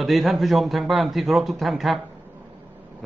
วัสดีท่านผู้ชมทางบ้านที่เคารพทุกท่านครับ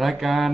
รายการ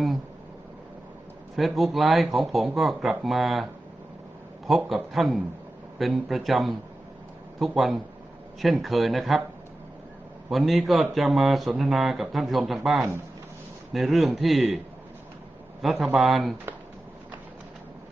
Facebook Live ของผมก็กลับมาพบกับท่านเป็นประจำทุกวันเช่นเคยนะครับ วันนี้ก็จะมาสนทนากับท่านผู้ชมทางบ้าน ในเรื่องที่รัฐบาล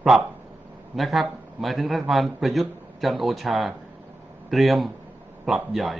ปรับนะครับ หมายถึงรัฐบาลประยุทธ์จันโอชา เตรียมปรับใหญ่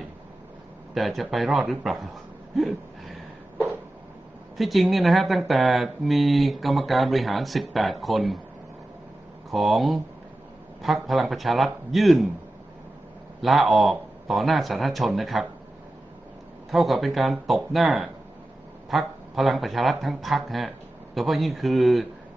แต่จะไปรอดหรือเปล่า ที่จริงนี่นะฮะตั้งแต่มีกรรมการบริหาร 18 คนของพรรคพลังประชารัฐยื่นลาออกต่อหน้าสาธารณชนนะครับ เท่ากับเป็นการตบหน้าพรรคพลังประชารัฐทั้งพรรคฮะโดยเฉพาะยิ่งคือ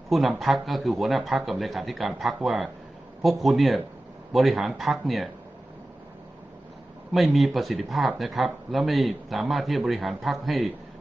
ผู้นำพรรคก็คือหัวหน้าพรรคกับเลขาธิการพรรคว่า พวกคุณเนี่ยบริหารพรรคเนี่ย ไม่มีประสิทธิภาพนะครับ และไม่สามารถที่จะบริหารพรรคให้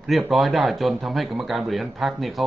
เรียบร้อยได้จนทำให้กรรมการบริหารพรรคเนี่ยเขา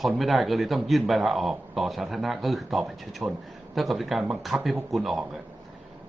ทนไม่ได้ก็เลยต้องยื่นใบลาออกต่อสาธารณะก็คือต่อประชาชนเท่ากับเป็นการบังคับให้พวกคุณออกอะ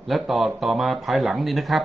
และต่อต่อมาภายหลังนี่นะครับ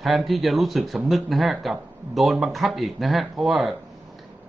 แทนที่จะรู้สึกสำนึกนะฮะกับโดนบังคับอีกนะฮะเพราะว่า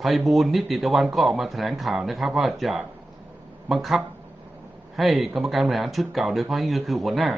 ภัยบูลนิติตะวันก็ออกมาแถลงข่าวนะครับ ว่าจะบังคับให้กรรมการบริหารชุดเก่า โดยเฉพาะยิ่ก็คือหัวหน้า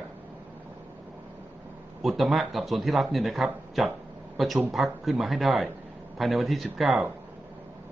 อุตมะกับส่วนที่รัฐเนี่ยนะครับ จัดประชุมพักขึ้นมาให้ได้ ภายในวันที่ 19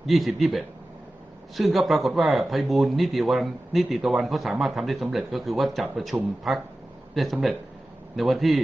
20 21 ซึ่งก็ปรากฏว่าภัยบูลนิติวันนิติตะวันเขาสามารถทำได้สำเร็จก็คือว่าจัดประชุมพักได้สำเร็จในวันที่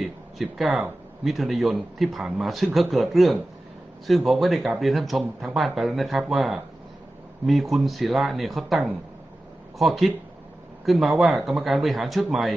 19 มิถุนายนที่ผ่านมา ซึ่งก็เกิดเรื่อง ซึ่งผมก็ได้กราบเรียนท่านชมทางบ้านไปแล้วนะครับว่ามีคุณศิระเนี่ยเขาตั้งข้อคิดขึ้นมาว่ากรรมการบริหารชุดใหม่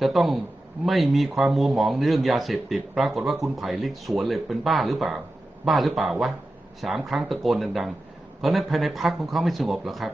จะต้อง ไม่มีความมัวหมองเรื่องยาเสพติด ปรากฏว่าคุณไผ่ลิกสวนเลยเป็นบ้าหรือเปล่า บ้าหรือเปล่าวะสามครั้งตะโกนดัง ๆ เพราะนั้นภายในพักของเขาไม่สงบหรอกครับ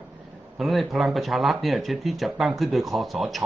เพราะนั้นในพลังประชารัฐเนี่ยเช่นที่จัดตั้งขึ้นโดยคอสช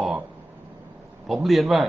ผมเรียนว่า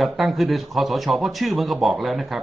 จัดตั้งขึ้นโดยคอสชเพราะชื่อมันก็บอกแล้วนะครับ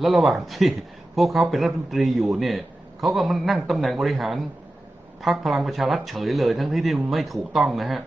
แล้วระหว่างที่พวกเขาเป็นรัฐมนตรีอยู่เนี่ยเขาก็มันนั่งตำแหน่งบริหารพรรคพลังประชารัฐเฉยเลย ทั้งที่ที่มันไม่ถูกต้องนะฮะ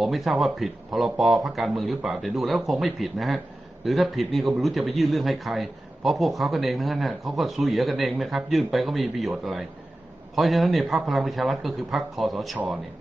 ผมไม่ทราบว่าผิดพรปพรรคการเมืองหรือเปล่าแต่ดูแล้วคงไม่ผิดนะฮะหรือถ้าผิดนี่ก็ไม่รู้จะไปยื่นเรื่องให้ใคร เพราะพวกเขากันเองนะฮะเขาก็ซุยเหยกันเองนะครับ ยื่นไปก็ไม่มีประโยชน์อะไร เพราะฉะนั้นเนี่ยพรรคพลังประชารัฐก็คือพรรคคอสชเนี่ย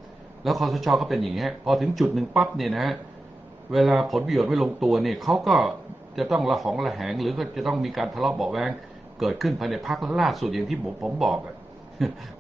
แล้วคอสชก็เป็นอย่างนี้พอถึงจุดหนึ่งปั๊บเนี่ยนะฮะเวลาผลประโยชน์ไม่ลงตัวเนี่ยเขาก็จะต้องระหองระแหง หรือก็จะต้องมีการทะเลาะเบาะแวงเกิดขึ้นภายในพรรคล่าสุดอย่างที่ผมผมบอกอะ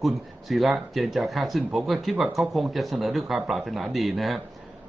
คุณศิระเจนจาค่าซึ่งผมก็คิดว่าเขาคงจะเสนอด้วยความปรารถนาดีนะฮะ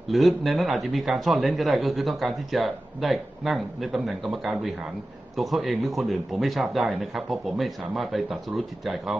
หรือในนั้นอาจจะมีการซ่อนเล้นก็ได้ก็คือต้องการที่จะได้นั่งในตำแหน่งกรรมการบริหาร ตัวเขาเองหรือคนอื่นผมไม่ทราบได้นะครับ เพราะผมไม่สามารถไปตัดสรุปจิตใจเขา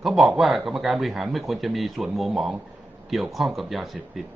เขาบอกว่ากรรมการบริหารไม่ควรจะมีส่วนมัวหมองเกี่ยวข้องกับยาเสพติด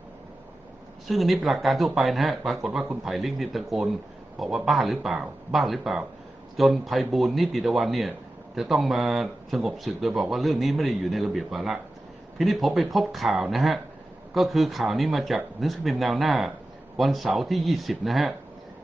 ซึ่งอันนี้เป็นหลักการทั่วไปนะฮะปรากฏว่าคุณไผ่ลิกนิตะโกนบอกว่าบ้าหรือเปล่า บ้าหรือเปล่า จนภัยบูลนิติตะวันเนี่ย จะต้องมาสงบศึกโดยบอกว่าเรื่องนี้ไม่ได้อยู่ในระเบียบวาระทีนี้ผมไปพบข่าวนะฮะ ก็คือข่าวนี้มาจากหนังสือพิมพ์แนวหน้า วันเสาร์ที่ 20 นะฮะ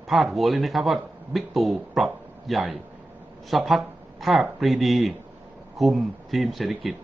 พาดหัวเลยนะครับว่าบิ๊กตู่ปรับใหญ่ สพัฒท่าปรีดี คุมทีมเศรษฐกิจ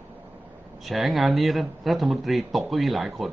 แฉงานนี้รัฐมนตรีตกก็มีหลายคน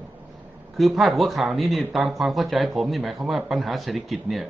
คือพาดหัวข่าวนี้นี่ตามความเข้าใจผมนี่หมายความว่าปัญหาเศรษฐกิจเนี่ย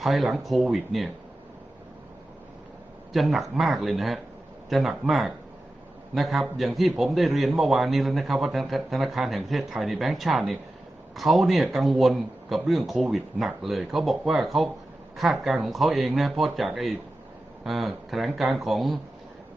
ภายหลังโควิดเนี่ย จะหนักมากเลยนะฮะจะหนักมากนะครับ อย่างที่ผมได้เรียนเมื่อวานนี้แล้วนะครับว่าธนาคารแห่งประเทศไทยในแบงก์ชาตินี่เขาเนี่ยกังวลกับเรื่องโควิดหนักเลยเขาบอกว่าเขาคาดการณ์ของเขาเองนะเพราะจากไอ้แถลงการของ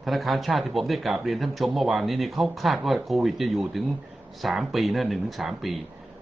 ธนาคารชาติที่ผมได้กราบเรียนท่านชมเมื่อวานนี้นี่เขาคาดว่าโควิดจะอยู่ถึง 3 ปีนะหนึ่งถึงสปี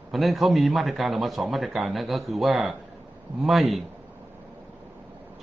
เพราะนั้นเขามีมาตรการออกมาสองมาตรการนะก็คือว่าไม่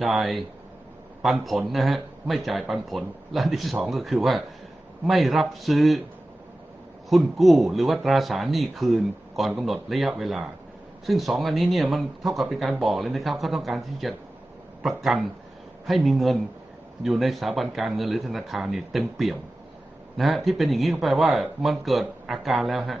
จ่าย ปันผลนะฮะไม่จ่ายปันผลและอันที่สองก็คือว่าไม่รับซื้อหุ้นกู้ หรือว่าตราสารหนี้คืนก่อนกำหนดระยะเวลา ซึ่งสองอันนี้เนี่ยมันเท่ากับเป็นการบอกเลยนะครับเขาต้องการที่จะประกันให้มีเงินอยู่ในสถาบันการเงินหรือธนาคารเนี่ยเต็มเปี่ยมนะฮะที่เป็นอย่างนี้ก็แปลว่ามันเกิดอาการแล้วฮะ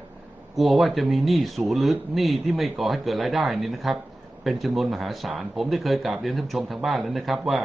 กลัวว่าจะมีหนี้สูงหรือหนี้ที่ไม่ก่อให้เกิดรายได้นี่นะครับ เป็นจำนวนมหาศาล ผมได้เคยกราบเรียนท่านผู้ชมทางบ้านแล้วนะครับว่า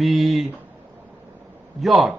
มียอด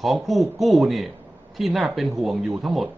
ของผู้กู้เนี่ยที่น่าเป็นห่วงอยู่ทั้งหมด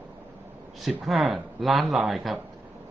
15 ล้านรายครับ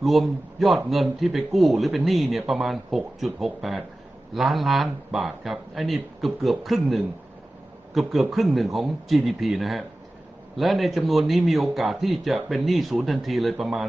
รวมยอดเงินที่ไปกู้หรือเป็นหนี้เนี่ยประมาณ 6.68 ล้านล้านบาทครับไอ้นี่เกือบเกือบครึ่งหนึ่งเกือบเกือบครึ่งหนึ่งของ GDP นะฮะ และในจำนวนนี้มีโอกาสที่จะเป็นหนี้ศูนย์ทันทีเลยประมาณ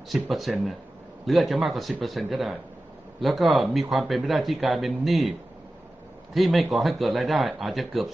10%นะหรืออาจจะมากกว่า 10%ก็ได้ แล้วก็มีความเป็นไปได้ที่กายเป็นหนี้ ที่ไม่ก่อให้เกิดรายได้ อาจจะเกือบ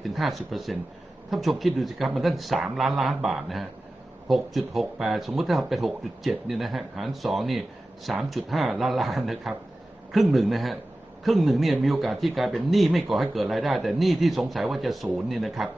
30-50%ท่านชมคิดดูสิครับมันตั้ง3ล้านล้านบาทนะฮะ6.68 สมมุติถ้าเป็น 6.7เนี่ยนะฮะหาร 2 นี่ 3.5 ล้านล้านนะครับ ครึ่งหนึ่งนะฮะครึ่งหนึ่งเนี่ยมีโอกาสที่กลายเป็นหนี้ไม่ก่อให้เกิดรายได้ แต่หนี้ที่สงสัยว่าจะศูนย์เนี่ยนะครับ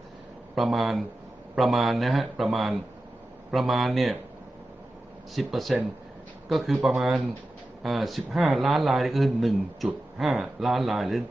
ประมาณประมาณนะฮะประมาณประมาณเนี่ย10%ก็คือประมาณอ่า15ล้านลายก็คือ1.5ล้านลายหรือ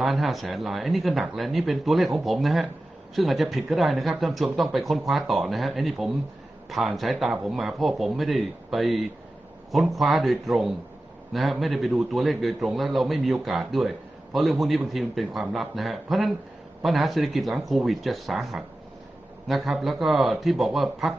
ล้าน5แสนลายอันนี้ก็หนักแล้วนี่เป็นตัวเลขของผมนะฮะซึ่งอาจจะผิดก็ได้นะครับท่านชมต้องไปค้นคว้าต่อนะฮะไอ้นี่ผมผ่านสายตาผมมาเพราะผมไม่ได้ไปค้นคว้าโดยตรงนะฮะไม่ได้ไปดูตัวเลขโดยตรงแล้วเราไม่มีโอกาสด้วย เพราะเรื่องพวกนี้บางทีมันเป็นความลับนะฮะเพราะฉะนั้นปัญหาเศรษฐกิจหลังโควิดจะสาหัสนะครับแล้วก็ที่บอกว่าพัก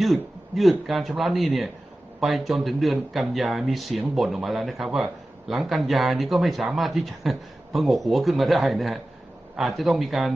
ยืดยืดการชำระหนี้เนี่ยไปจนถึงเดือนกันยามีเสียงบ่นออกมาแล้วนะครับ ว่าหลังกันยานี้ก็ไม่สามารถที่จะ พงกหัวขึ้นมาได้นะฮะอาจจะต้องมีการ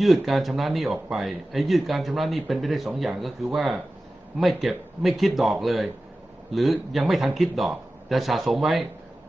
ยืดการชำระหนี้ออกไปไอ้ยืดการชำระหนี้เป็นไปได้สองอย่างก็คือว่าไม่เก็บไม่คิดดอกเลย หรือยังไม่ทันคิดดอก แต่สะสมไว้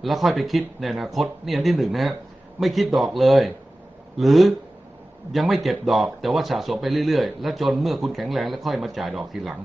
แล้วค่อยไปคิดในอนาคตนี่อันที่หนึ่งนะฮะไม่คิดดอกเลย หรือยังไม่เก็บดอก แต่ว่าสะสมไปเรื่อยๆ แล้วจนเมื่อคุณแข็งแรงแล้วค่อยมาจ่ายดอกทีหลัง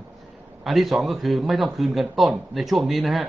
อันที่สองก็คือไม่ต้องคืนเงินต้นในช่วงนี้นะฮะ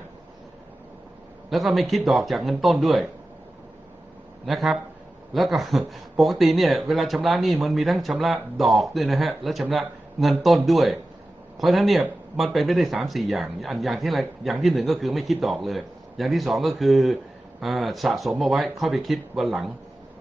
แล้วก็ไม่คิดดอกจากเงินต้นด้วย นะครับ แล้วก็ปกติเนี่ยเวลาชำระหนี้มันมีทั้งชำระดอกด้วยนะฮะและชำระเงินต้นด้วย เพราะฉะนั้นเนี่ยมันเป็นไปได้สามสี่อย่างอันอย่างที่อะไรอย่างที่หนึ่งก็คือไม่คิดดอกเลย อย่างที่สองก็คืออสะสมเอาไว้ค่อยไปคิดวันหลัง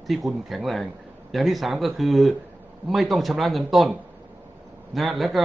ที่คุณแข็งแรง อย่างที่สามก็คือไม่ต้องชำระเงินต้นนะแล้วก็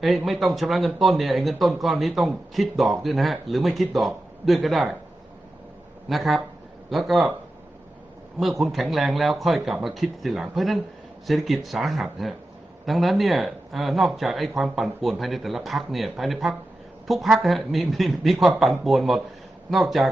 เอ้ไม่ต้องชำระเงินต้นเนี่ยเงินต้นก้อนนี้ต้องคิดดอกด้วยนะฮะหรือไม่คิดดอกด้วยก็ได้นะครับ แล้วก็ เมื่อคุณแข็งแรงแล้วค่อยกลับมาคิดทีหลัง เพราะฉะนั้นเศรษฐกิจสาหัสฮะดังนั้นเนี่ยอนอกจากไอ้ความปั่นป่วนภายในแต่ละพักเนี่ยภายในพักทุกพักฮะมีมีมีความปั่นป่วนหมด นอกจาก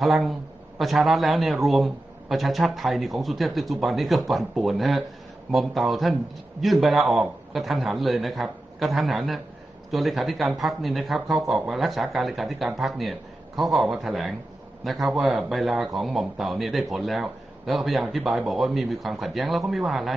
พลังประชารัฐแล้วเนี่ยรวมประชาชาติไทยนี่ของสุเทพตึกสุบรรณนี่ก็ปั่นป่วนนะฮะหมอมเต่าท่านยื่นใบลาออกกระทันหันเลยนะครับกระทันหันนะจนเลขาธิการพักนี่นะครับเขาก็ออกมารักษาการเลขาธิการพักเนี่ยเขาก็ออกมาแถลงนะครับว่าใบลาของหม่อมเต่าเนี่ยได้ผลแล้ว แล้วก็พยายามอธิบายบอกว่ามีมีความขัดแย้งเราก็ไม่ว่าอะไร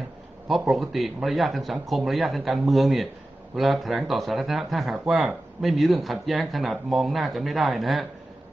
เพราะปกติมารยาททางสังคมมารยาททางการเมืองเนี่ยเวลาแถลงต่อสาธารณะถ้าหากว่าไม่มีเรื่องขัดแย้งขนาดมองหน้ากันไม่ได้นะฮะ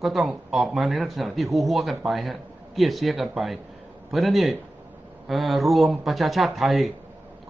ก็ต้องออกมาในลักษณะที่หัวๆกันไปฮะเกลียดเสียกันไป เพราะนั้นนี่รวมประชาชาติไทย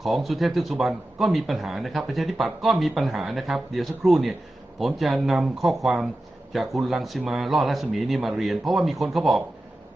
ของสุเทพทึกสุบรรณก็มีปัญหานะครับ ประชาธิปัตย์ก็มีปัญหานะครับ เดี๋ยวสักครู่เนี่ยผมจะนำข้อความจากคุณลังสิมาล่อรัศมีนี่มาเรียน เพราะว่ามีคนเขาบอก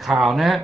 ข่าวนะฮะ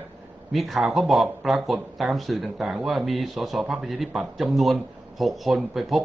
มีข่าวเขาบอกปรากฏตามสื่อต่างๆ ว่ามีสสพรรคประชาธิปัตย์จำนวน6คนไปพบ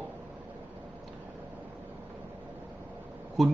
คุณ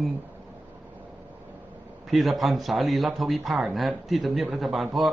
พีรพันธ์สาลีรัฐวิภาคนะฮะที่ทำเนียบรัฐบาล เพราะ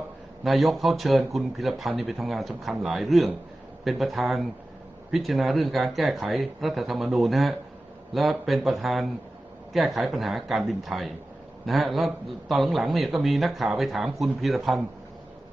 นายกเขาเชิญคุณพีรพันธ์นี่ไปทำงานสำคัญหลายเรื่อง เป็นประธานพิจารณาเรื่องการแก้ไขรัฐธรรมนูญนะฮะและเป็นประธานแก้ไขปัญหาการบินไทยนะฮะแล้วตอนหลังๆเนี่ยก็มีนักข่าวไปถามคุณพีรพันธ์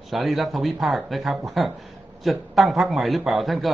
สารีรัฐวิภาคนะครับว่าจะตั้งพรรคใหม่หรือเปล่า ท่านก็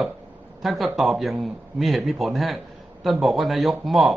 ท่านก็ตอบอย่างมีเหตุมีผลฮะท่านบอกว่านายกมอบ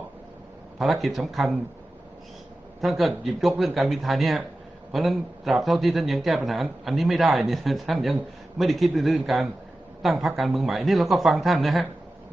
ภารกิจสำคัญ ท่านก็หยิบยกเรื่องการบินไทยเนี่ยเพราะฉะนั้นตราบเท่าที่ท่านยังแก้ปัญหาอันนี้ไม่ได้เนี่ยท่านยังไม่ได้คิดเรื่องการตั้งพรรคการเมืองใหม่นี่เราก็ฟังท่านนะฮะ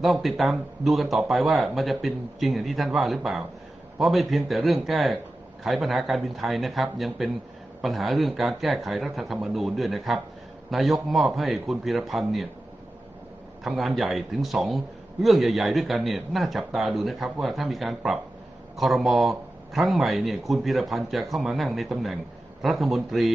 ต้องติดตามดูกันต่อไปว่ามันจะเป็นจริงอย่างที่ท่านว่าหรือเปล่า เพราะไม่เพียงแต่เรื่องแก้ไขปัญหาการบินไทยนะครับ ยังเป็น ปัญหาเรื่องการแก้ไขรัฐธรรมนูญด้วยนะครับ นายกมอบให้คุณพีรพันธ์เนี่ยทำงานใหญ่ถึงสองเรื่องใหญ่ ๆ ด้วยกันเนี่ยน่าจับตาดูนะครับว่าถ้ามีการปรับคอรมอครั้งใหม่เนี่ยคุณพีรพันธ์จะเข้ามานั่งในตำแหน่งรัฐมนตรี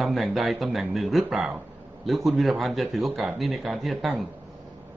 ตำแหน่งใดตำแหน่งหนึ่งหรือเปล่า หรือคุณพีรพันธ์จะถือโอกาสนี้ในการที่จะตั้ง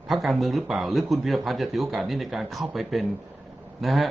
พรรคการเมืองหรือเปล่า หรือคุณพีรพันธ์จะถือโอกาสนี้ในการเข้าไปเป็นนะฮะ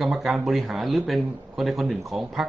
กรรมการบริหารหรือเป็นคนใดคนหนึ่งของพรรค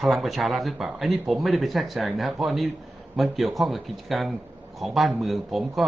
พลังประชารัฐหรือเปล่า อันนี้ผมไม่ได้ไปแทรกแซงนะครับเพราะอันนี้มันเกี่ยวข้องกับกิจการของบ้านเมือง ผมก็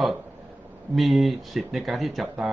มีสิทธิ์ในการที่จับตา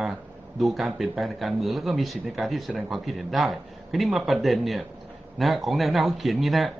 ดูการเปลี่ยนแปลงในการเมือง แล้วก็มีสิทธิ์ในการที่แสดงความคิดเห็นได้คราวนี้มาประเด็นเนี่ยนะของแนวหน้าเขาเขียนงี้นะ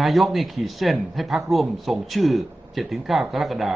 นายกนี่ขีดเส้นให้พักร่วมส่งชื่อ 7-9 กรกฎา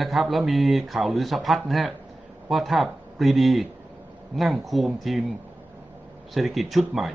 นะครับ แล้วมีข่าวหรือสะพัดนะฮะว่าถ้าปรีดีนั่งคุมทีมเศรษฐกิจชุดใหม่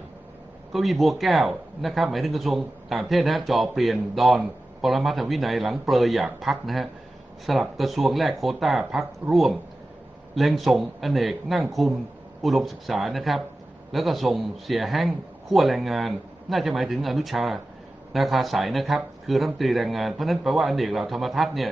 ก็มีบัวแก้วนะครับหมายถึงกระทรวงต่างประเทศนะฮะจอเปลี่ยนดอนปรมัตถวินัยหลังเปรยอยากพักนะฮะสลับกระทรวงแรกโคต้าพักร่วมเล็งส่งอเนกนั่งคุมอุดมศึกษานะครับ แล้วก็ส่งเสียแห้งขั้วแรงงาน น่าจะหมายถึงอนุชานาคาสายนะครับ คือรัฐมนตรีแรงงานเพราะฉะนั้นแปลว่าอเนกเหล่าธรรมทัศน์เนี่ย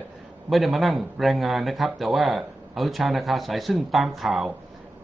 ไม่ได้มานั่งแรงงานนะครับ แต่ว่าอนุชานาคาสายซึ่งตามข่าว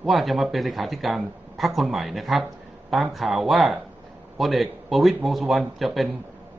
ว่าจะมาเป็นเลขาธิการพรรคคนใหม่นะครับ ตามข่าวว่าพลเอกประวิตยวงษ์สุวรรณจะเป็น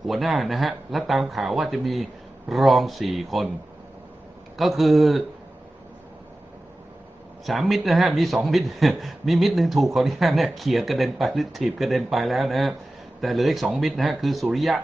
หัวหน้านะฮะ และตามข่าวว่าจะมีรองสี่คน ก็คือสามมิตรนะฮะ มีสองมิตร มีมิตรหนึ่งถูกขออนุญาตเนี่ยเขี่ยกระเด็นไปหรือถีบกระเด็นไปแล้วนะฮะ แต่เหลืออีกสองมิตรนะฮะ คือสุริยะ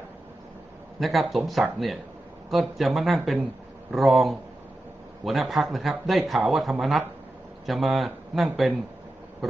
นะครับ สมศักดิ์เนี่ย ก็จะมานั่งเป็นรองหัวหน้าพักนะครับ ได้ข่าวว่าธรรมนัตจะมานั่งเป็น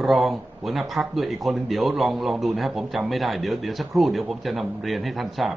รองหัวหน้าพักด้วยอีกคนหนึ่งเดี๋ยวลองลองดูนะครับผมจำไม่ได้เดี๋ยวเดี๋ยวสักครู่เดี๋ยวผมจะนำเรียนให้ท่านทราบ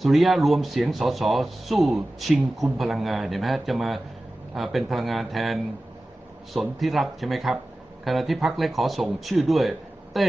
สุริยะรวมเสียงสสสู้ชิงคุมพลังงานเห็นไหมฮะจะมาเป็นพลังงานแทนสนธิรัตน์ใช่ไหมครับขณะที่พักเล็กขอส่งชื่อด้วย เต้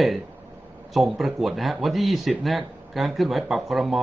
ส่งประกวดนะฮะวันที่ 20นะฮะการเคลื่อนไหวปรับครม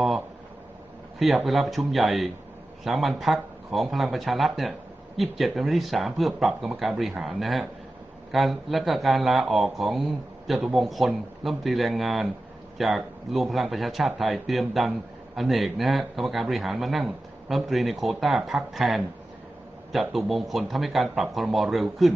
ขยับเวลาประชุมใหญ่สามัญพักของพลังประชารัฐเนี่ย27เป็นวันที่ 3 เพื่อปรับกรรมการบริหารนะฮะ การและก็การลาออกของจตุมงคลรัฐมนตรีแรงงาน จากรวมพลังประชาชาติไทยเตรียมดันอเนกนะฮะกรรมการบริหารมานั่งรัฐมนตรีในโคต้าพักแทนจตุมงคลทำให้การปรับครมเร็วขึ้น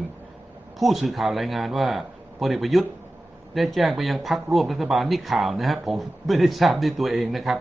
ผู้สื่อข่าวรายงานว่าพลเอกประยุทธ์ได้แจ้งไปยังพักร่วมรัฐบาลนี่ข่าวนะฮะผมไม่ได้ทราบด้วยตัวเองนะครับ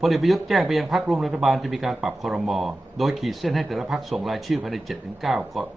พลเอกประยุทธ์แจ้งไปยังพักร่วมรัฐบาลจะมีการปรับครม โดยขีดเส้นให้แต่ละพักส่งรายชื่อภายใน 7-9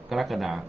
กรกฎาคม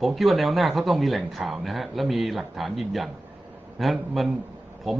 ผมคิดว่าแนวหน้าเขาต้องมีแหล่งข่าวนะฮะและมีหลักฐานยืนยันนั้นมันผม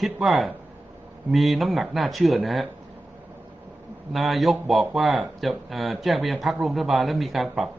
คิดว่ามีน้ำหนักน่าเชื่อนะฮะนายกบอกว่าจะแจ้งไปยังพักร่วมรัฐบาลและมีการปรับ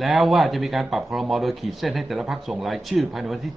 แล้วว่าจะมีการปรับครมโดยขีดเส้นให้แต่ละพักส่งรายชื่อภายในวันที่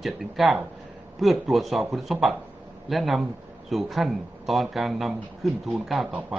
7-9เพื่อตรวจสอบคุณสมบัติ และนำสู่ขั้นตอนการนำขึ้นทูลเก้าต่อไป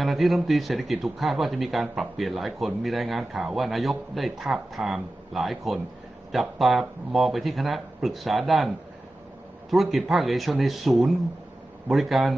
ขณะที่รัฐมนตรีเศรษฐกิจถูกคาดว่าจะมีการปรับเปลี่ยนหลายคน มีรายงานข่าวว่านายกได้ทาบทามหลายคน จับตามองไปที่คณะปรึกษาด้าน ธุรกิจภาคเอกชนในศูนย์ บริการ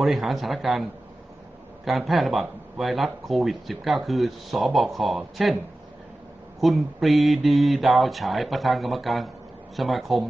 บริหารสถานการณ์การแพร่ระบาดไวรัสโควิด -19 คือสอบอคเช่น คุณปรีดีดาวฉายประธานกรรมการสมาคม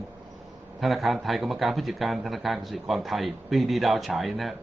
ธนาคารไทยกรรมการผู้จัดการธนาคารเกษตรกรไทย ปรีดีดาวฉายนะฮะ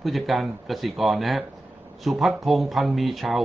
ผู้จัดการเกษตรกรนะฮะ สุพัฒน์พงษ์พันมีชาว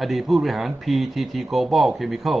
อดีตผู้บริหาร PTT Global Chemical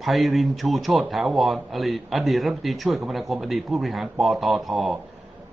ไพรินชูโชตถาวรอดีตอดีตรัฐมนตรีช่วยคมนาคม อดีตผู้บริหารปตท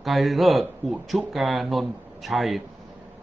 ไกรเลิกอุชุกานนท์ชัย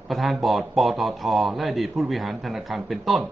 ประธานบอร์ดปตทและอดีตผู้บริหารธนาคารเป็นต้น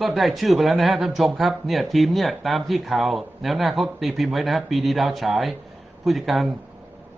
ก็ได้ชื่อไปแล้วนะฮะท่านผู้ชมครับเนี่ยทีมเนี่ยตามที่ข่าวแนวหน้าเขาตีพิมพ์ไว้นะฮะปีดีดาวฉาย ผู้จัดการ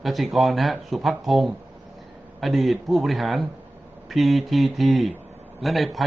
กษตรกรนะฮะสุพัฒน์พงศ์อดีตผู้บริหาร PTT และในไพ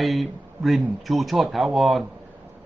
รินชูโชตถาวร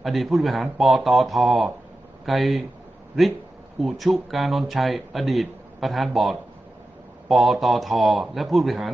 อดีตผู้บริหารปตท ไกรฤทธิ์อุชุกานนชัย อดีตประธานบอร์ดปตท และผู้บริหาร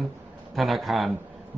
ธนาคาร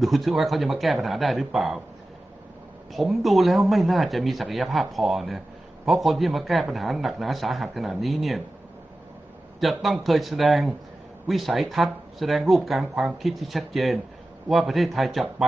ดูซิว่าเขาจะมาแก้ปัญหาได้หรือเปล่า ผมดูแล้วไม่น่าจะมีศักยภาพพอนะเพราะคนที่มาแก้ปัญหาหนักหนาสาหัสขนาดนี้เนี่ยจะต้องเคยแสดงวิสัยทัศน์ แสดงรูปการความคิดที่ชัดเจน ว่าประเทศไทยจะไป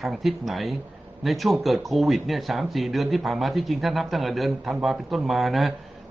ทางทิศไหน ในช่วงเกิดโควิดเนี่ยสามสี่เดือนที่ผ่านมาที่จริงถ้านับตั้งแต่เดือนธันวาเป็นต้นมานะ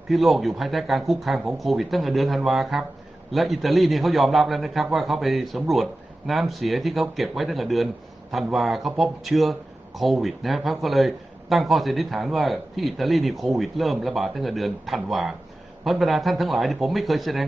ที่โลกอยู่ภายใต้การคุกคามของโควิด ตั้งแต่เดือนธันวาครับและอิตาลีนี่เขายอมรับแล้วนะครับว่าเขาไปสำรวจน้ำเสียที่เขาเก็บไว้ตั้งแต่เดือนธันวาเขาพบเชื้อโควิดนะเขาก็เลยตั้งข้อสันนิษฐานว่าที่อิตาลีนี่โควิดเริ่มระบาดตั้งแต่เดือนธันวาเพราะบรรดาท่านทั้งหลายที่ผมไม่เคยแสดง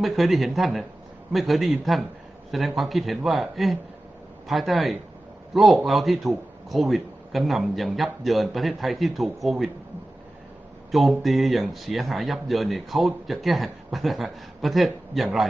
ไม่เคยได้เห็นท่านนะไม่เคยได้ยินท่าน แสดงความคิดเห็นว่า เอ๊ะ ภายใต้โลกเราที่ถูกโควิดกระหน่ำอย่างยับเยินประเทศไทยที่ถูกโควิด โจมตีอย่างเสียหายยับเยินเนี่ยเขาจะแก้ปัญหาประเทศอย่างไร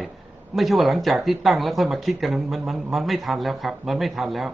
ไม่ใช่ว่าหลังจากที่ตั้งแล้วค่อยมาคิดกันมันมันมันไม่ทันแล้วครับ มันไม่ทันแล้ว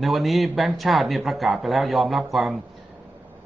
ในวันนี้แบงก์ชาติเนี่ยประกาศไปแล้วยอมรับความ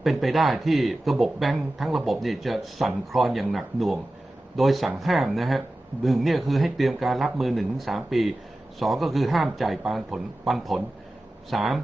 เป็นไปได้ที่ระบบแบงก์ทั้งระบบเนี่ยจะสั่นคลอนอย่างหนักหน่วง โดยสั่งห้ามนะฮะหนึ่งเนี่ยคือให้เตรียมการรับมือหนึ่งสามปี สองก็คือห้ามจ่ายปันผลปันผลสาม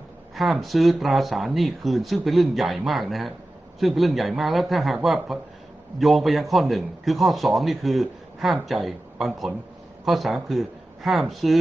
ห้ามซื้อตราสารหนี้คืน ซึ่งเป็นเรื่องใหญ่มากนะฮะซึ่งเป็นเรื่องใหญ่มากแล้วถ้าหากว่าโยงไปยังข้อหนึ่งคือข้อสองนี่คือห้ามจ่ายปันผล ข้อสามคือห้ามซื้อ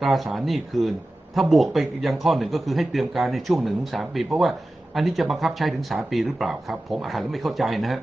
ตราสารหนี้คืน ถ้าบวกไปยังข้อหนึ่งก็คือให้เตรียมการในช่วงหนึ่งถึงสามปี เพราะว่าอันนี้จะบังคับใช้ถึงสามปีหรือเปล่าครับ ผมอ่านแล้วไม่เข้าใจนะฮะ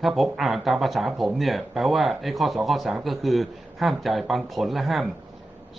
ถ้าผมอ่านตามภาษาผมเนี่ยแปลว่าไอ้ข้อ2ข้อ3ก็คือ ห้ามจ่ายปันผลและห้าม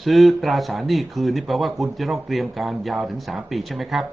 ซื้อตราสารหนี้คืนนี่แปลว่าคุณจะต้องเตรียมการยาวถึง 3 ปีใช่ไหมครับ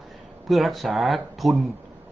เพื่อรักษาทุน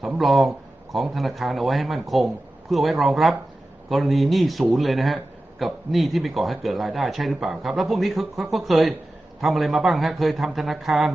สำรองของธนาคารเอาไว้ให้มั่นคง เพื่อไว้รองรับกรณีหนี้ศูนย์เลยนะฮะกับหนี้ที่ไม่ก่อให้เกิดรายได้ใช่หรือเปล่าครับ แล้วพวกนี้เขาเขาเคยทำอะไรมาบ้างฮะเคยทำธนาคาร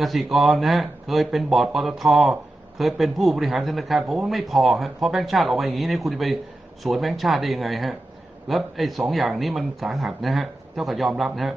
กสิกรนะฮะเคยเป็นบอร์ดปตทเคยเป็นผู้บริหารธนาคารผมว่าไม่พอฮะเพราะแบงก์ชาติออกมาอย่างนี้เนี่ยคุณจะไปสวนแบงก์ชาติได้ยังไงฮะแล้วไอ้สองอย่างนี้มันสาหัสนะฮะเท่ากับยอมรับนะฮะ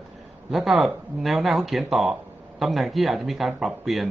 แล้วก็แนวหน้าเขาเขียนต่อตำแหน่งที่อาจจะมีการปรับเปลี่ยน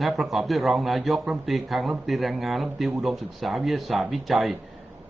นะประกอบด้วยรองนายกรัฐมนตรีคลังรัฐมนตรีแรงงานรัฐมนตรีอุดมศึกษาวิทยาศาสตร์วิจัย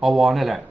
อวนั่นแหละ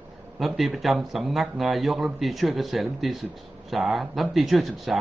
รัฐมนตรีประจำสำนักนายกรัฐมนตรีช่วยเกษตรรัฐมนตรีศึกษารัฐมนตรีช่วยศึกษา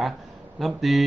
รัฐมนตรี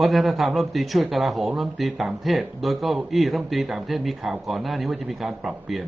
วัฒนธรรมรัฐมนตรีช่วยกลาโหมรัฐมนตรีต่างประเทศ โดยเก็อี้รัฐมนตรีต่างประเทศมีข่าวก่อนหน้านี้ว่าจะมีการปรับเปลี่ยน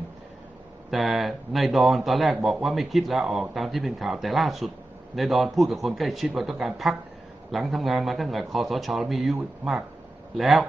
แต่ในดอนตอนแรกบอกว่าไม่คิดลาออกตามที่เป็นข่าวแต่ล่าสุด ในดอนพูดกับคนใกล้ชิดว่าต้องการพักหลังทำงานมาตั้งแต่คอสชมีอายุมากแล้ว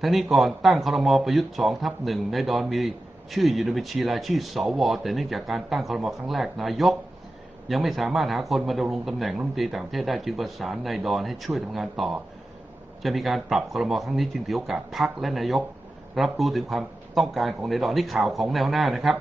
ทั้งนี้ก่อนตั้งครมประยุทธ์สองทับหนึ่งในดอนมีชื่ออยู่ในบัญชีรายชื่อสวแต่เนื่องจากการตั้งครมครั้งแรกนายก ยังไม่สามารถหาคนมาดำรงตำแหน่งรัฐมนตรีต่างประเทศได้จึงประสานนายดอนให้ช่วยทำงานต่อ จะมีการปรับครมครั้งนี้จึงถือโอกาสพักและนายก รับรู้ถึงความต้องการของนายดอนนี่ข่าวของแนวหน้านะครับ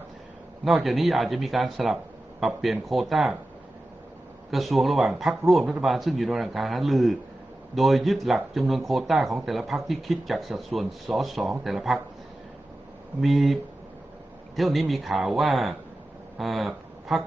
นอกจากนี้อาจจะมีการสลับปรับเปลี่ยนโคต้า กระทรวงระหว่างพักร่วมรัฐบาลซึ่งอยู่ในระหว่างการหารือ โดยยึดหลักจำนวนโคต้าของแต่ละพักที่คิดจากสัดส่วนสสของแต่ละพักมีเที่ยวนี้มีข่าวว่าพัก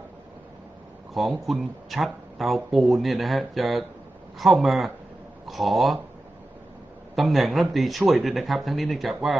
ของคุณชัดเตาปูนเนี่ยนะฮะจะเข้ามาขอตำแหน่งรัฐมนตรีช่วยด้วยนะครับ ทั้งนี้เนื่องจากว่า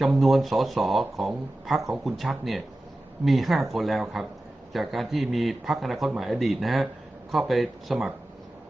จำนวนสสของพรรคของคุณชัดเนี่ยมีห้าคนแล้วครับ จากการที่มีพรรคอนาคตใหม่อดีตนะฮะเข้าไปสมัคร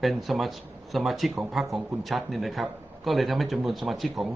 เป็นสมาสมาชิกของพรรคของคุณชัดนี่นะครับ ก็เลยทำให้จำนวนสมาชิกของ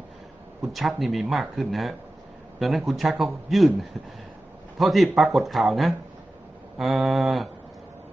คุณชัดนี่มีมากขึ้นนะฮะดังนั้นคุณชัดเขายื่น เท่าที่ปรากฏข่าวนะ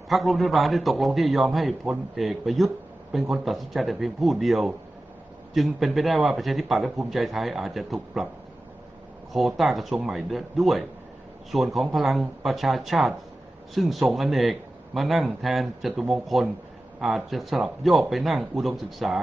พรรครัฐบาลได้ตกลงที่ยอมให้พลเอกประยุทธ์เป็นคนตัดสินใจแต่เพียงผู้เดียว จึงเป็นไปได้ว่าประชาธิปัตย์และภูมิใจไทยอาจจะถูกปรับโควต้ากระทรวงใหม่ด้วย ส่วนของพลังประชาชาติ ซึ่งส่งอเนกมานั่งแทนจตุมงคล อาจจะสลับโยกไปนั่งอุดมศึกษา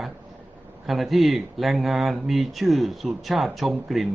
ขณะที่แรงงานมีชื่อสุชาติชมกลิ่น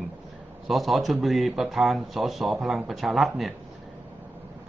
สสชนบุรีประธาน สสพลังประชารัฐเนี่ย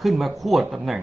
ขึ้นมาควตำแหน่ง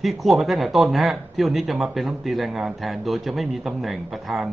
ที่ควมาตั้งแต่ต้นนะฮะที่วันนี้จะมาเป็นรัฐมนตรีแรงงานแทน โดยจะไม่มีตำแหน่งประธาน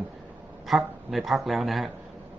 พักในพักแล้วนะฮะ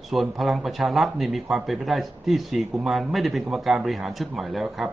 ส่วนพลังประชารัฐนี่มีความเป็นไปได้ที่สี่กุมารไม่ได้เป็นกรรมการบริหารชุดใหม่แล้วครับ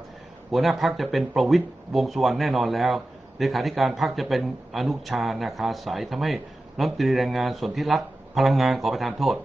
หัวหน้าพักจะเป็นประวิตย์วงสุวรรณแน่นอนแล้วเลขาธิการพักจะเป็นอนุชานาคาสายทำให้รัฐมนตรีแรงงานส่วนที่รัฐพลังงานขอประทานโทษ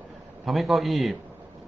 ทำให้เก้าอี้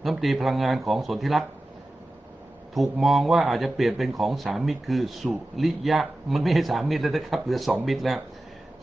รัฐมนตรีพลังงานของส่วนที่รัฐถูกมองว่าอาจจะเปลี่ยนเป็นของสามมิตรคือสุริยะมันไม่ใช่สามมิตรแล้วนะครับเหลือสองมิตรแล้ว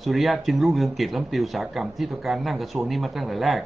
สุริยะจึงรุ่งเรืองกิจรัฐมนตรีอุตสาหกรรมที่ต้องการนั่งกระทรวงนี้มาตั้งแต่แรก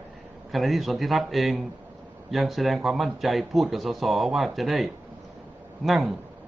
ขณะที่สนธิรัฐเองยังแสดงความมั่นใจพูดกับสสว่าจะได้นั่ง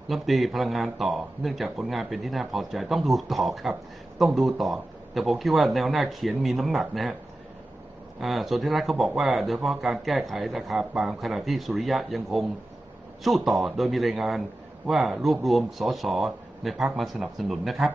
รัฐมนตรีพลังงานต่อ เนื่องจากผลงานเป็นที่น่าพอใจ ต้องดูต่อครับ ต้องดูต่อ แต่ผมคิดว่าแนวหน้าเขียนมีน้ำหนักนะฮะอ่าสนธิรัฐเขาบอกว่า โดยเฉพาะการแก้ไขราคาปาล์มขณะที่สุริยะยังคงสู้ต่อ โดยมีรายงานว่ารวบรวมสสในพักมาสนับสนุนนะครับ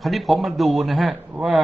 คราวนี้ผมมาดูนะฮะว่า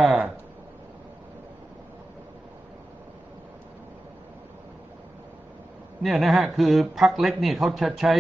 เนี่ยนะฮะคือพักเล็กนี่เขาใช้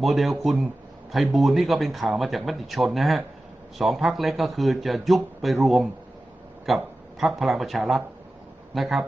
โมเดลคุณไพบูลนี่ก็เป็นข่าวมาจากมติชนนะฮะสองพักเล็กก็คือจะยุบไปรวมกับพักพลังประชารัฐนะครับ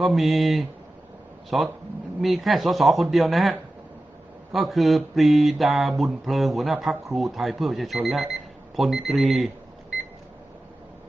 ก็มีสมีแค่สสคนเดียวนะฮะก็คือปรีดาบุญเพลิงหัวหน้าพักครูไทยเพื่อประชาชนและพลตรี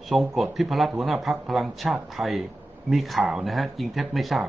ทรงกฎทิพรัตน์หัวหน้าพักพลังชาติไทยมีข่าวนะฮะจริงเท็จไม่ทราบ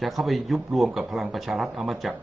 จะเข้าไปยุบรวมกับพลังประชารัฐเอามาจาก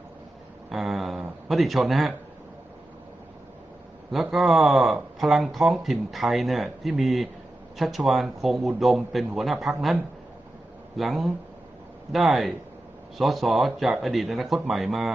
มติชนนะฮะแล้วก็พลังท้องถิ่นไทยเนี่ยที่มีชัชวานคงอุดมเป็นหัวหน้าพักนั้น หลังได้สสจากอดีตอนาคตใหม่มา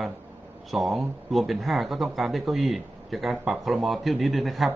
สองรวมเป็นห้าก็ต้องการได้เก้าอี้ จากการปรับคลมอเที่ยวนี้ด้วยนะครับ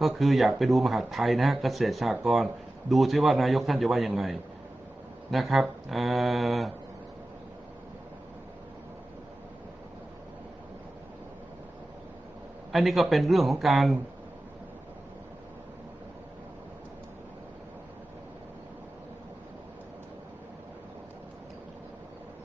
ก็คืออยากไปดูมหาดไทยนะฮะเกษตรสหกร ดูซิว่านายกท่านจะว่ายังไงนะครับ อันนี้ก็เป็นเรื่องของการ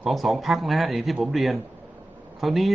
ของสองพักนะฮะอย่างที่ผมเรียนคราวนี้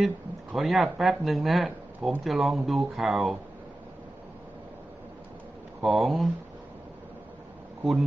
ขออนุญาตแป๊บหนึ่งนะฮะ ผมจะลองดูข่าว ของคุณ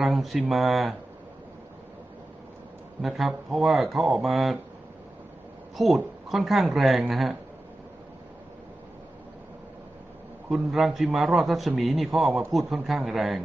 รังสิมานะครับ เพราะว่าเขาออกมาพูด ค่อนข้างแรงนะฮะ คุณรังสิมารอดรัศมีนี่เขาออกมาพูดค่อนข้างแรง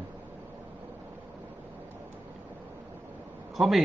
เขาไม่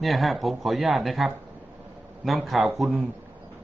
เนี่ยฮะผมขออนุญาตนะครับนำข่าวคุณ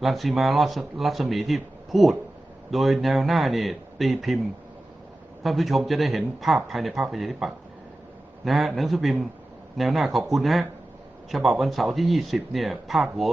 รังสีมาลัศมีที่พูด โดยแนวหน้าเนี่ยตีพิมพ์ท่านผู้ชมจะได้เห็นภาพภายในภาพประชาธิปัตย์นะฮะหนังสือพิมพ์แนวหน้าขอบคุณนะฮะฉบับวันเสาร์ที่ 20 เนี่ยพาดหัว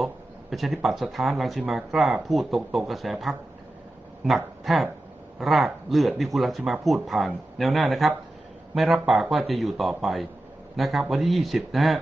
ประชาธิปัตย์สถานรังสีมากล้าพูดตรงๆกระแสพักหนักแทบรากเลือดนี่คุณรังสีมาพูดผ่าน แนวหน้านะครับ ไม่รับปากว่าจะอยู่ต่อไปนะครับ วันที่ 20 นะฮะ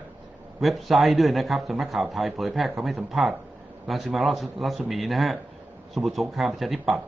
เว็บไซต์ด้วยนะครับสำนักข่าวไทยเผยแพร่คำให้สัมภาษณ์รังสิมารัศมีนะฮะสมุทรสงครามประชาธิปัตย์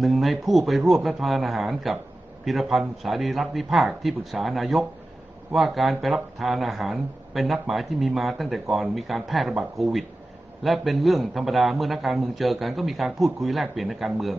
หนึ่งในผู้ไปร่วมรัฐทานอาหารกับพิรพันธ์สารีรัฐวิภาคที่ปรึกษานายก ว่าการไปรับทานอาหารเป็นนัดหมายที่มีมาตั้งแต่ก่อนมีการแพร่ระบาดโควิด และเป็นเรื่องธรรมดาเมื่อนักการเมืองเจอกันก็มีการพูดคุยแลกเปลี่ยนในการเมือง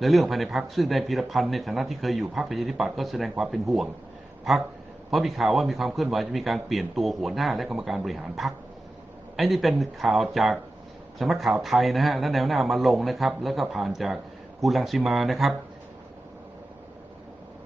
และเรื่องภายในพักซึ่งได้พิรพันธ์ในฐานะที่เคยอยู่พรรคประชาธิปัตย์ก็แสดงความเป็นห่วงพัก เพราะมีข่าวว่ามีความเคลื่อนไหวจะมีการเปลี่ยนตัวหัวหน้าและกรรมการบริหารพรรคไอ้นี่เป็นข่าวจากสำนักข่าวไทยนะฮะและแนวหน้ามาลงนะครับ แล้วก็ผ่านจากคุณลังสีมานะครับ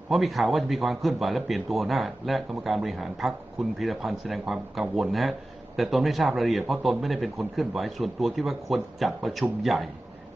เพราะมีข่าวว่าจะมีความเคลื่อนไหวและเปลี่ยนตัวหน้า และกรรมการบริหารพรรคคุณพีรพันธ์แสดงความกังวลนะฮะแต่ตนไม่ทราบรายละเอียดเพราะตนไม่ได้เป็นคนเคลื่อนไหวส่วนตัวคิดว่าควรจัดประชุมใหญ่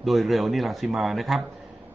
โดยเร็วนี่ลังสีมานะครับ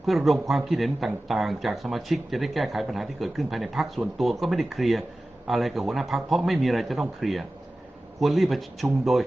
เพื่อระดมความคิดเห็นต่างๆ จากสมาชิกจะได้แก้ไขปัญหาที่เกิดขึ้นภายในพักส่วนตัวก็ไม่ได้เคลียร์อะไรกับหัวหน้าพักเพราะไม่มีอะไรจะต้องเคลียร์ควรรีบประชุมโดย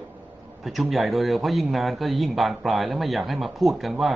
ประชุมใหญ่โดยเร็วเพราะยิ่งนานก็ยิ่งบานปลาย และไม่อยากให้มาพูดกันว่า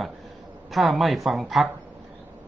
ถ้าไม่ฟังพัก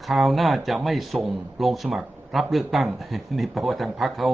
คราวหน้าจะไม่ส่งลงสมัครรับเลือกตั้งนี่แปลว่าทางพักเขา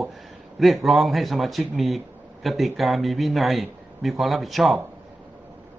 เรียกร้องให้สมาชิกมีกติกามีวินัย มีความรับผิดชอบ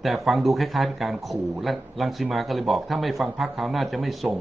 แต่ฟังดูคล้ายๆเป็นการขู่และลังสีมาก็เลยบอก ถ้าไม่ฟังพักคราวหน้าจะไม่ส่ง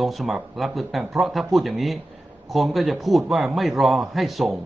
ลงสมัครรับเลือกตั้ง เพราะถ้าพูดอย่างนี้คนก็จะพูดว่าไม่รอให้ส่ง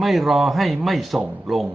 ไม่รอให้ไม่ส่งลง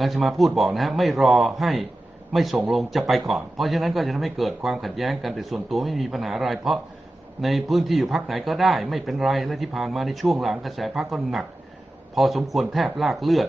ลังสิมาพูดบอกนะฮะไม่รอให้ไม่ส่งลงจะไปก่อน เพราะฉะนั้นก็จะทำให้เกิดความขัดแย้งกันแต่ส่วนตัวไม่มีปัญหาอะไร เพราะในพื้นที่อยู่พักไหนก็ได้ ไม่เป็นไรและที่ผ่านมาในช่วงหลังกระแสพักก็หนัก พอสมควรแทบลากเลือด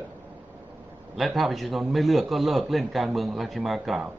และถ้าประชาชนไม่เลือกก็เลิกเล่นการเมืองลังสิมากล่าว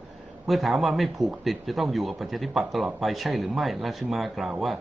เมื่อถามว่าไม่ผูกติดจะต้องอยู่กับประชาธิปัตย์ตลอดไปใช่หรือไม่ลังสิมากล่าวว่า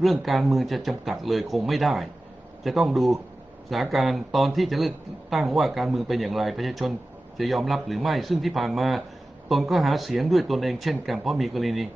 เรื่องการเมืองจะจำกัดเลยคงไม่ได้ จะต้องดูสถานการณ์ตอนที่จะเลือกตั้งว่าการเมืองเป็นอย่างไรประชาชนจะยอมรับหรือไม่ ซึ่งที่ผ่านมาตนก็หาเสียงด้วยตนเองเช่นกันเพราะมีกรณี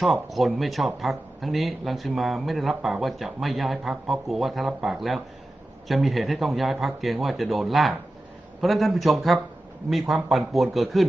ชอบคนไม่ชอบพัก ทั้งนี้ลังสิมาไม่ได้รับปากว่าจะไม่ย้ายพักเพราะกลัวว่าถ้ารับปากแล้ว จะมีเหตุให้ต้องย้ายพักเกรงว่าจะโดนล่า เพราะฉะนั้นท่านผู้ชมครับมีความปั่นป่วนเกิดขึ้น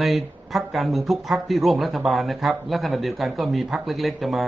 ในพักการเมืองทุกพักที่ร่วมรัฐบาลนะครับ และขณะเดียวกันก็มีพักเล็ก ๆ จะมา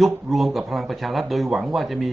ยุบรวมกับพลังประชารัฐโดยหวังว่าจะมี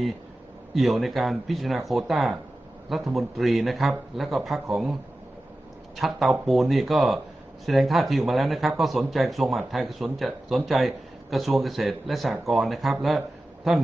เอี่ยวในการพิจารณาโคต้ารัฐมนตรีนะครับ แล้วก็พักของชัดเตาปูนนี่ก็แสดงท่าทีออกมาแล้วนะครับ ก็สนใจกระทรวงมหาดไทยสนใจสนใจกระทรวงเกษตรและสหกรณ์นะครับ และท่าน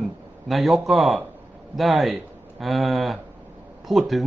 นายกก็ได้พูดถึง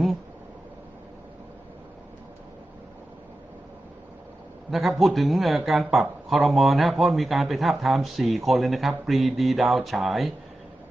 นะครับพูดถึงการปรับคอรมอนะฮะเพราะมีการไปทาบทาม 4 คนเลยนะครับปรีดีดาวฉาย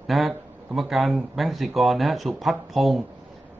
นะฮะกรรมการแบงก์สิกรนะฮะสุพัฒพงศ์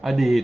อดีต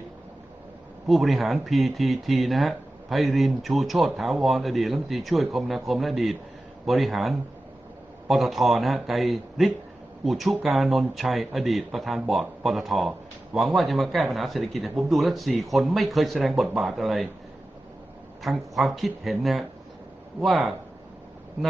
ผู้บริหาร PTT นะฮะไพรินชูโชตถาวรอดีตรัฐมนตรีช่วยคมนาคมและอดีต บริหารปตทนะฮะไกรฤทธิ์อุชุกานนท์ชัย อดีตประธานบอร์ดปตทหวังว่าจะมาแก้ปัญหาเศรษฐกิจเนี่ยผมดูแล้วสี่คนไม่เคยแสดงบทบาทอะไร ทางความคิดเห็นนะว่าใน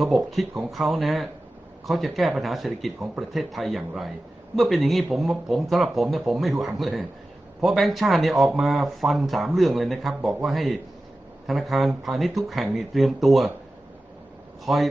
ระบบคิดของเขานะเขาจะแก้ปัญหาเศรษฐกิจของประเทศไทยอย่างไร เมื่อเป็นอย่างนี้ผมผมสำหรับผมเนี่ยผมไม่หวังเลย เพราะแบงก์ชาติเนี่ยออกมาฟันสามเรื่องเลยนะครับ บอกว่าให้ธนาคารพาณิชย์ทุกแห่งนี่เตรียมตัวคอย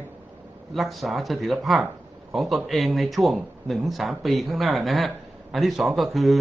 รักษาเสถียรภาพของตนเองในช่วง1-3ปีข้างหน้านะฮะ อันที่สองก็คือ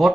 งด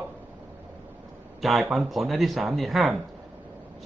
จ่ายปันผล อันที่สามนี่ห้าม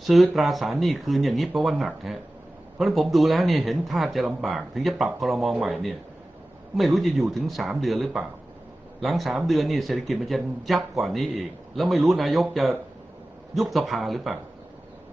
ซื้อตราสารหนี้คืนอย่างนี้แปลว่าหนักฮะเพราะฉะนั้นผมดูแล้วเนี่ยเห็นท่าจะลำบาก ถึงจะปรับครมอใหม่เนี่ย ไม่รู้จะอยู่ถึงสามเดือนหรือเปล่า หลังสามเดือนนี่เศรษฐกิจมันจะยับกว่านี้อีกแล้วไม่รู้นายกจะยุบสภาหรือเปล่า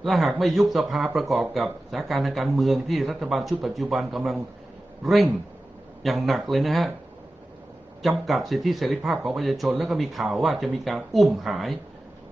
และหากไม่ยุบสภาประกอบกับสถานการณ์ทางการเมืองที่รัฐบาลชุดปัจจุบันกำลังเร่งอย่างหนักเลยนะฮะจำกัดสิทธิเสรีภาพของประชาชน แล้วก็มีข่าวว่าจะมีการอุ้มหาย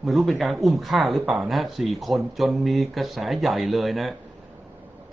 ไม่รู้เป็นการอุ้มฆ่าหรือเปล่านะสี่คนจนมีกระแสใหญ่เลยนะ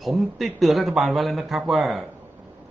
ผมได้เตือนรัฐบาลไว้แล้วนะครับว่า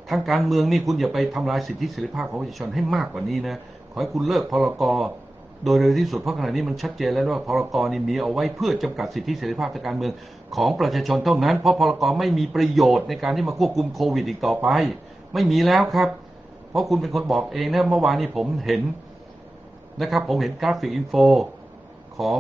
ทางการเมืองนี่คุณอย่าไปทำลายสิทธิเสรีภาพของประชาชนให้มากกว่านี้นะ ขอให้คุณเลิกพรกโดยเร็วที่สุดเพราะขณะนี้มันชัดเจนแล้วว่าพรกนี่มีเอาไว้เพื่อจำกัดสิทธิเสรีภาพทางการเมืองของประชาชนเท่านั้น เพราะพรกไม่มีประโยชน์ในการที่มาควบคุมโควิดอีกต่อไป ไม่มีแล้วครับ เพราะคุณเป็นคนบอกเองนะเมื่อวานนี้ผมเห็นนะครับ ผมเห็นกราฟิกอินโฟ ของ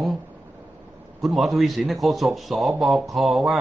คุณหมอทวีสินในโฆษกสบคว่า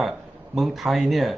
เมืองไทยเนี่ย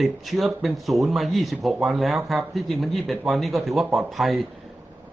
ติดเชื้อเป็นศูนย์มา 26 วันแล้วครับ ที่จริงมัน 21 วันนี่ก็ถือว่าปลอดภัย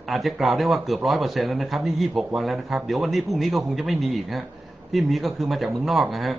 อาจจะกล่าวได้ว่าเกือบร้อยเปอร์เซ็นต์แล้วนะครับ นี่ 26 วันแล้วนะครับ เดี๋ยววันนี้พรุ่งนี้ก็คงจะไม่มีอีกฮะที่มีก็คือมาจากเมืองนอกนะฮะ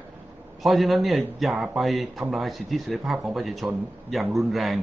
เพราะฉะนั้นเนี่ยอย่าไปทำลายสิทธิเสรีภาพของประชาชนอย่างรุนแรง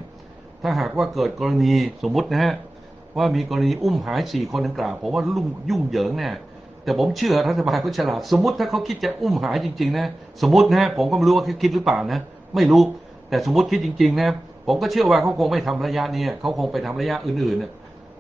ถ้าหากว่าเกิดกรณีสมมุตินะฮะว่ามีกรณีอุ้มหาย 4 คนดังกล่าวผมว่าลุ่งยุ่งเหยิงแน่ แต่ผมเชื่อรัฐบาลเขาฉลาด สมมติถ้าเขาคิดจะอุ้มหายจริง ๆ นะ สมมตินะผมก็ไม่รู้ว่าเขาคิดหรือเปล่านะ ไม่รู้ แต่สมมติคิดจริง ๆ นะ ผมก็เชื่อว่าเขาคงไม่ทำระยะนี้เขาคงไปทำระยะอื่นๆน่ะ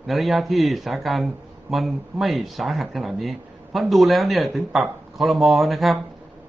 ในระยะที่สถานการณ์มันไม่สาหัสขนาดนี้ เพราะดูแล้วเนี่ยถึงปรับคอรมอนะครับ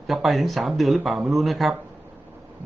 จะไปถึง 3 เดือนหรือเปล่าไม่รู้นะครับ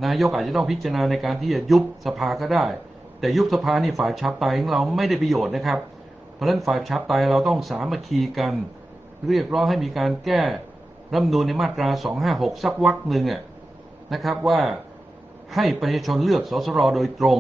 นายกอาจจะต้องพิจารณาในการที่จะยุบสภาก็ได้ แต่ยุบสภานี่ฝ่ายชาติไตยของเราไม่ได้ประโยชน์นะครับ เพราะฉะนั้นฝ่ายชาติไตยเราต้องสามัคคีกัน เรียกร้องให้มีการแก้รัฐนูญในมาตรา 256 สักวรรคหนึ่งนะครับว่าให้ประชาชนเลือกสสรโดยตรง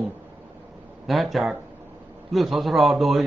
นะจากเลือกสสรโดย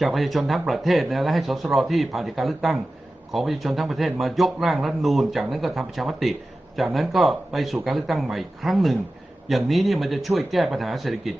จากประชาชนทั้งประเทศนะและให้สสรที่ผ่านการเลือกตั้งของประชาชนทั้งประเทศมายกร่างรัฐนูญจากนั้นก็ทำประชามติ จากนั้นก็ไปสู่การเลือกตั้งใหม่ครั้งหนึ่ง อย่างนี้นี่มันจะช่วยแก้ปัญหาเศรษฐกิจ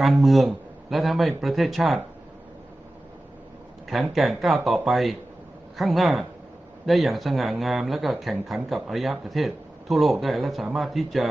การเมือง และทำให้ประเทศชาติ แข็งแกร่งก้าวต่อไป ข้างหน้าได้อย่างสง่างาม และก็แข่งขันกับอารยประเทศ ทั่วโลกได้และสามารถที่จะ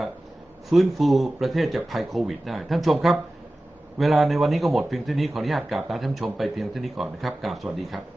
ฟื้นฟูประเทศจากภัยโควิดได้ท่านชมครับ เวลาในวันนี้ก็หมดเพียงเท่านี้ขออนุญาตกราบลาท่านชมไปเพียงเท่านี้ก่อนนะครับกราบสวัสดีครับ